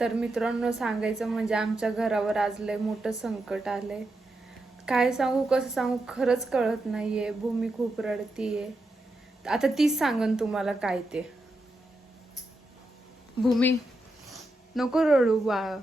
तर मित्रांनो सांगायचं म्हणजे आमच्या घरावर आज लय मोठं संकट आलंय. काय सांगू कसं सांगू खरंच कळत नाहीये. भूमी खूप रडतीये. आता तीच सांगन तुम्हाला काय ते. भूमी नको रडू बाळ.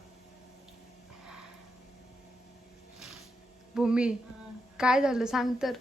भूमी काय झालं सांग तर.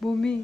भूमी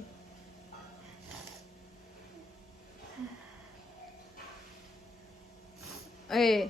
ए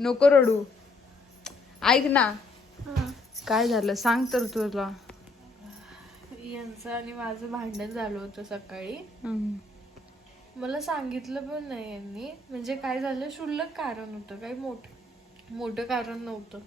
नको रडू. ऐक ना. काय झालं? सांग तर तुला. यांचं आणि माझं भांडण झालं होतं सकाळी. मला सांगितलं पण नाही यांनी. म्हणजे काय झालं? क्षुल्लक कारण होतं. काही मोठ मोठं कारण नव्हतं.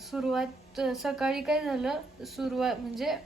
सुरुवात सकाळी काय झालं? सुरुवात म्हणजे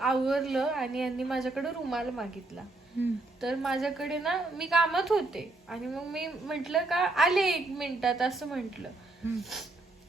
आवरलं आणि यांनी माझ्याकडे रुमाल मागितला. तर माझ्याकडे ना मी कामात होते. आणि मग मी म्हंटल का आले एक मिनिटात असं म्हंटल.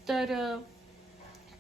तर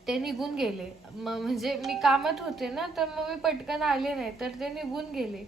ते निघून गेले. म्हणजे मी कामात होते ना तर मग मी पटकन आले नाही तर ते निघून गेले.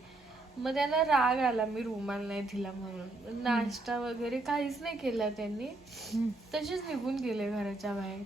मग त्यांना राग आला मी रुमाल नाही दिला म्हणून. नाश्ता वगैरे काहीच नाही केला त्यांनी. तसेच निघून गेले घराच्या बाहेर.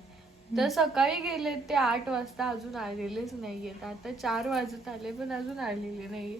तर सकाळी गेले ते आठ वाजता अजून आलेलेच नाहीयेत. आता चार वाजत आले पण अजून आलेले नाहीये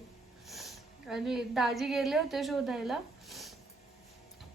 आणि दाजी गेले होते शोधायला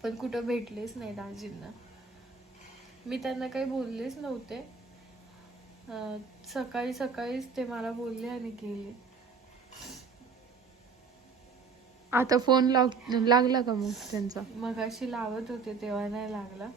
पण कुठं भेटलेच नाही दाजींना. मी त्यांना काही बोललेच नव्हते. सकाळी सकाळीच ते मला बोलले आणि गेले. आता फोन लाग लागला का मग त्यांचा? मग अशी लावत होते तेव्हा नाही लागला.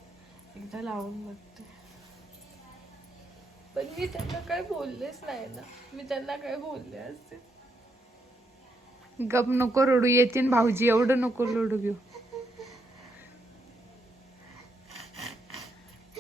एकदा लावून बघते. पण मी त्यांना काही बोललेच नाही ना. मी त्यांना काय बोलले असते. गप नको रडू येतीन भाऊजी एवढं नको रडू घेऊ.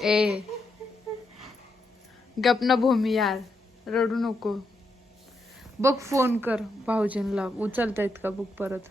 ए गप न भूमी यार रडू नको. बघ फोन कर भाऊजींना उचलतायत का बघ परत?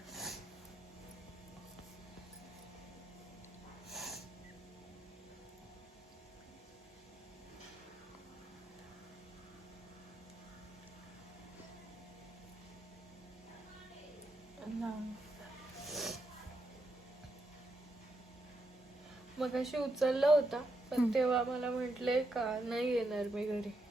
मग अशी उचलला होता पण तेव्हा मला म्हटले का नाही येणार मी घरी.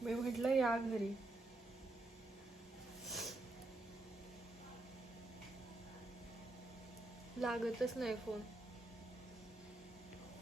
मी म्हटलं या घरी. लागतच नाही फोन.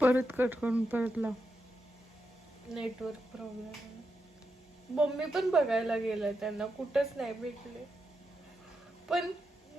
परत कट करून परत लाव. नेटवर्क प्रॉब्लेम मम्मी पण बघायला गेलं त्यांना कुठंच नाही भेटले. पण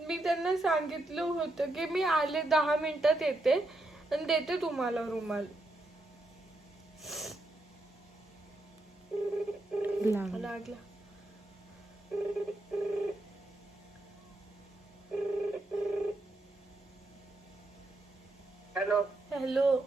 मी त्यांना सांगितलं होतं की मी आले दहा मिनिटात येते आणि देते तुम्हाला रुमाल. लागला. लागला. हॅलो. हॅलो.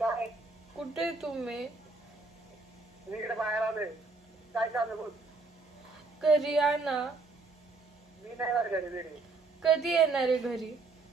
काय? कुठे आहे तुम्ही? मी इकडे बाहेर आलोय. काय चालू बोल. घरी या ना. मी नाही येणार घरी घरी. कधी येणार आहे घरी?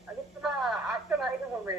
आणि तुला आजकाल आहे का मम्मी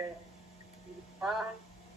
हा?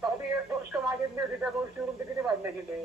साधी एक गोष्ट मागितली होती त्या गोष्टीवरून ते किती भांडणं केले?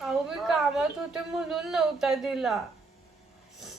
अहो मी कामात होते म्हणून नव्हता दिला.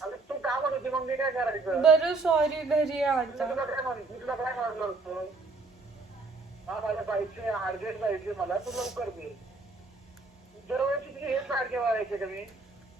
आणि तू कामात होती मग मी काय करायचं? बरं सॉरी घरी या मी आता. तुला काय म्हण मी तुला काय म्हणलं होतं हा मला पाहिजे अर्जंट पाहिजे मला तू लवकर दे. दरवेळेस तुझे हेच सारखे वाढायचे का मी?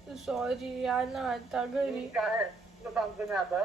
सॉरी या ना आता घरी. काय तुला सांगतो मी आता.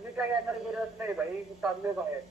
मी काय येणार गरज नाही भाई मी चाललोय बाहेर.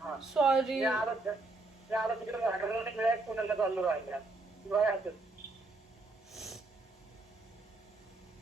हा. सॉरी. मी आलो मी आलो तिकडे नाही मिळायला चाललो राहिल्या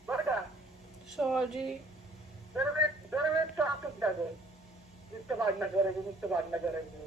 बरं का? सॉरी. दरवेळेस दरवेळेस असंच झालं नुसतं भांडणं करायचं नुसतं भांडणं करायचं.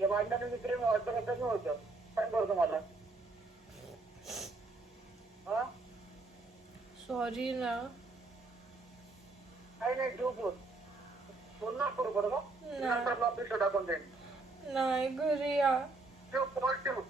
या भांडणाने मी प्रेम वाटतं होतं. काय करतो मला हा सॉरी ना. काही नाही ठेव फोन. फोन ना करू बरं नंतर आपला पिशा टाकून देईन. नाही घरी या. ठेव फोन ठेव.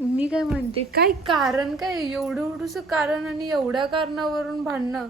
मी काय म्हणते काय कारण काय? एवढं एवढंस कारण आणि एवढ्या कारणावरून भांडणं.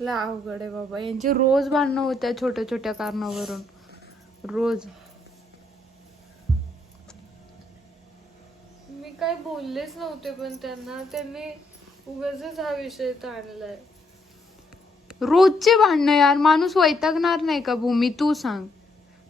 ला अवघड आहे बाबा. यांची रोज भांडणं होत्या छोट्या छोट्या कारणावरून. रोज. काय बोललेच नव्हते पण त्यांना त्यांनी उगाच हा विषय ताणलाय. रोजचे भांडणं यार माणूस वैतागणार नाही का भूमी? तू सांग.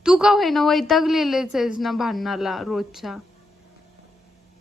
तू का होईना वैतागलेलेच आहेस ना भांडणाला रोजच्या?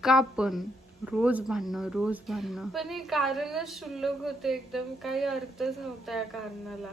का पण? रोज भांडणं रोज भांडणं. पण हे कारणच शुल्लक होते एकदम काही अर्थच नव्हता या कारणाला.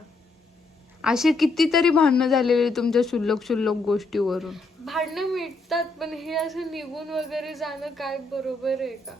असे कितीतरी भांडणं झालेले तुमच्या शुल्लक शुल्लक गोष्टीवरून. भांडणं मिटतात पण हे असं निघून वगैरे जाणं काय बरोबर आहे का?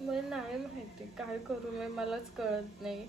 मला नाही माहिती काय करू मी मलाच कळत नाही.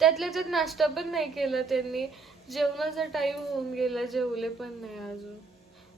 त्यातल्या त्यात नाश्ता पण नाही केला त्यांनी. जेवणाचा टाइम होऊन गेला जेवले पण नाही अजून.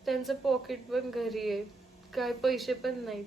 त्यांचं पॉकेट पण घरी आहे. काय पैसे पण नाहीत.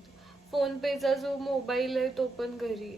फोन पेचा जो मोबाईल आहे तो पण घरी.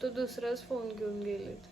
तो दुसराच फोन घेऊन गेलेत.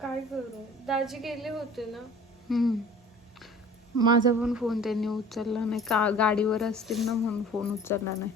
काय करू? दाजी गेले होते ना? हम्म. माझा पण फोन त्यांनी उचलला नाही. का गाडीवर असतील ना म्हणून फोन उचलला नाही.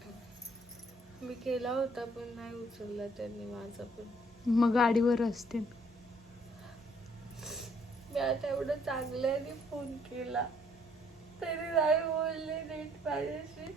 मी केला होता पण नाही उचलला त्यांनी माझा पण. मग गाडीवर असतील. मी आता एवढं चांगल्याने फोन केला. नाही बोलले नीट माझ्याशी?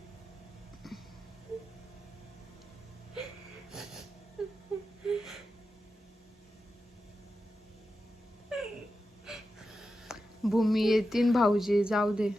भूमी येतील भाऊजी जाऊ दे.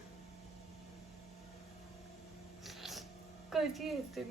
कधी येतील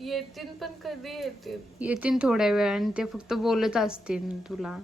येतील पण कधी येतील येतील थोड्या वेळाने ते फक्त बोलत असतील तुला.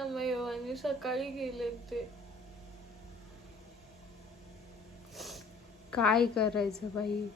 यायचं ना मग आणि सकाळी गेले ते काय करायचं बाई?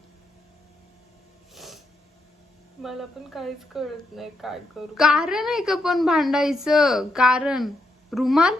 मला पण काहीच कळत नाही काय करू. कारण आहे का पण भांडायचं? कारण. रुमाल?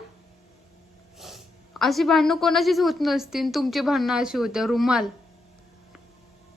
अशी भांडणं कोणाचीच होत नसतील तुमची भांडणं अशी होत्या. रुमाल?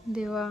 देवा.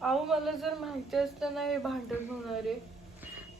अहो मला जर माहिती असतं ना हे भांडण होणार. आहे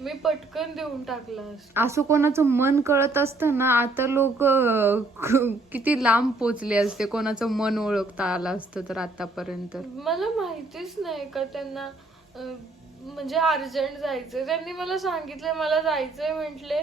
मी पटकन देऊन टाकलं असतं. असं कोणाचं मन कळत असतं ना आता लोक किती लांब पोचले असते कोणाचं मन ओळखता आलं असतं तर आतापर्यंत. मला माहितीच नाही का त्यांना अं, म्हणजे अर्जंट जायचं त्यांनी मला सांगितलं मला जायचंय म्हटले.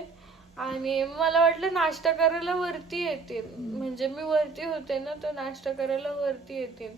आणि मला वाटलं नाश्ता करायला वरती येतील. म्हणजे मी वरती होते ना तर नाश्ता करायला वरती येतील.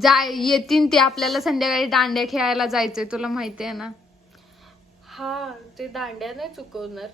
जाय येतीन ते आपल्याला संध्याकाळी दांड्या खेळायला जायचंय तुला माहिती आहे ना. हा ते दांड्या नाही चुकवणार.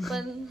पण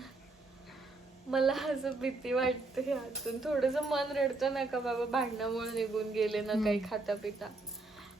मला असं भीती वाटते यातून. थोडस मन रडतं ना का बाबा भांडणामुळे निघून गेले ना काही खाता पिता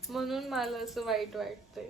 म्हणून मला असं वाईट वाटतंय.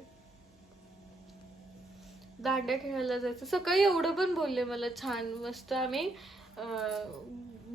दांड्या खेळायला जायचं. सकाळी एवढं पण बोलले मला छान. मस्त आम्ही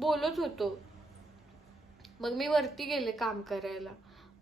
बोलत होतो. मग मी वरती गेले काम करायला.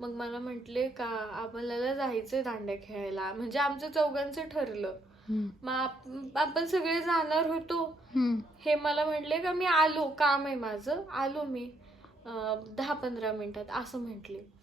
मग मला म्हटले का आपल्याला जायचंय दांड्या खेळायला. म्हणजे आमचं चौघांचं ठरलं. मग आप- आपण सगळे जाणार होतो. हे मला म्हटले का मी आलो. काम आहे माझं. आलो मी दहा पंधरा मिनिटात असं म्हटले.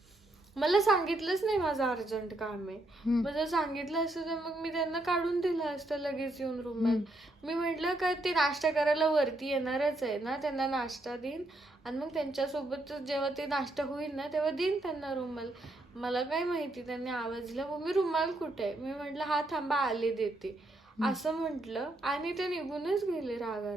मला सांगितलंच नाही माझं अर्जंट काम आहे. मग जर सांगितलं असतं तर मग मी त्यांना काढून दिलं असतं लगेच येऊन रूमात मी म्हटलं का ते नाश्ता करायला वरती येणारच आहे ना त्यांना नाश्ता देईन. आणि मग त्यांच्यासोबत जेव्हा ते नाश्ता होईल ना तेव्हा देईन त्यांना रुमाल मला काय माहिती त्यांनी आवाज दिला मम्मी रुमाल कुठे आहे? मी म्हटलं हा थांबा आले देते. असं म्हटलं. आणि ते निघूनच गेले रागा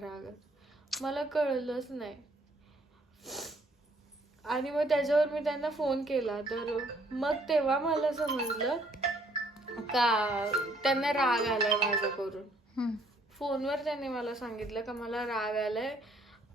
रागात मला कळलंच नाही. आणि मग त्याच्यावर मी त्यांना फोन केला तर मग तेव्हा मला समजलं का त्यांना राग आलाय माझा करून. फोनवर त्यांनी मला सांगितलं का मला राग आलाय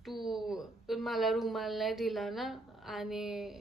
तू मला रुमाल नाही दिला ना आणि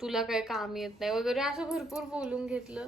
तुला काही काम येत नाही वगैरे असं भरपूर बोलून घेतलं.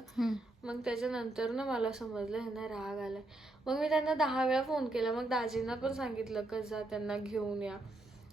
मग त्याच्यानंतर ना मला समजलं ह्यांना राग आलाय. मग मी त्यांना दहा वेळा फोन केला. मग दाजींना पण सांगितलं का जा त्यांना घेऊन या.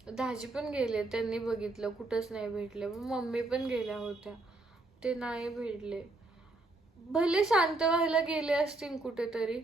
दाजी पण गेले त्यांनी बघितलं कुठंच नाही भेटले. मग मम्मी पण गेल्या होत्या. ते नाही भेटले. भले शांत व्हायला गेले असतील कुठेतरी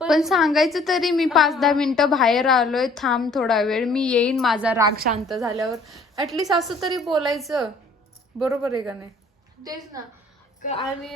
पण सांगायचं तरी मी पाच दहा मिनिटं बाहेर आलोय थांब थोडा वेळ मी येईन माझा राग शांत झाल्यावर. ऍटलीस्ट असं तरी बोलायचं. बरोबर आहे का नाही? तेच ना. आणि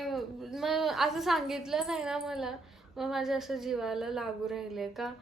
मग असं सांगितलं नाही ना मला. मग माझ्या असं जीवाला लागू राहिले का?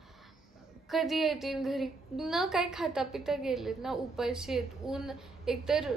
कधी येतील घरी? न काय खाता पिता गेलेत ना उपाशी आहेत. ऊन एकतर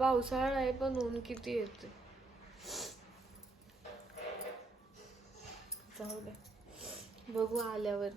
पावसाळा आहे पण ऊन किती येते जाऊ बघू आल्यावर.